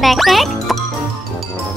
Backpack?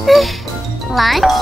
Lunch?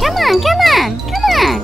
Come on, come on, come on.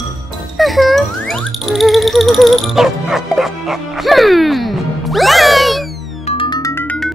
hmm. Bye!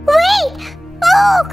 Wait! Look!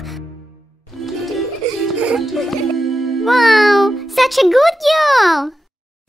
Wow, such a good girl.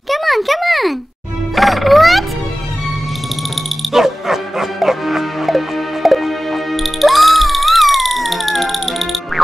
Come on, come on.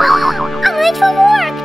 I'm!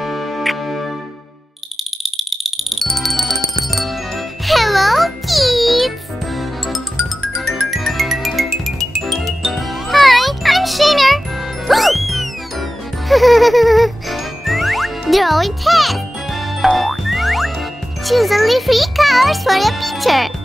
Hello, kids! Hi, I'm Shimmer. Drawing test! Choose only three colors for your picture.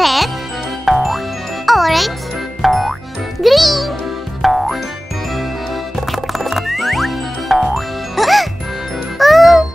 Red, orange, green. oh,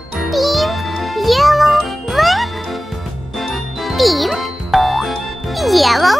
yellow, black. Yellow,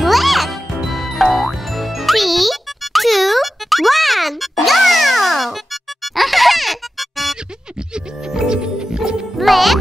black. Three, two, one, go! Black.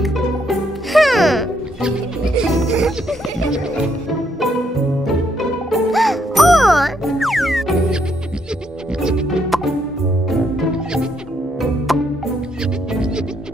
ハハ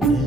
ハハ!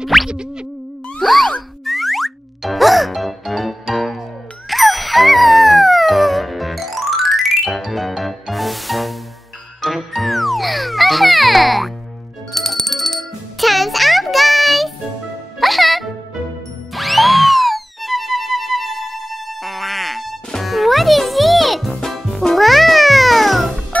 Wow!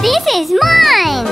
This is mine.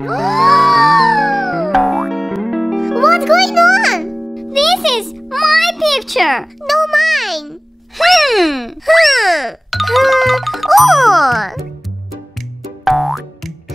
What's going on? This is my picture. No, mine! Hmm. Huh. Huh. Oh!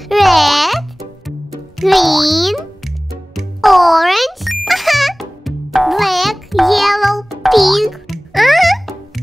Red, green, orange, uh-huh. black, yellow, pink. Uh.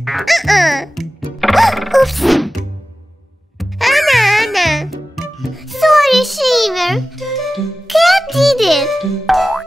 Uh -uh. Oops. Anna, Anna. Sorry, Shaver. Cat did it.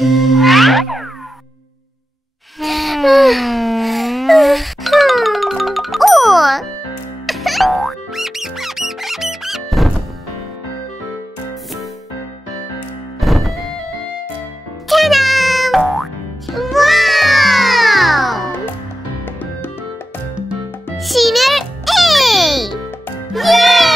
oh.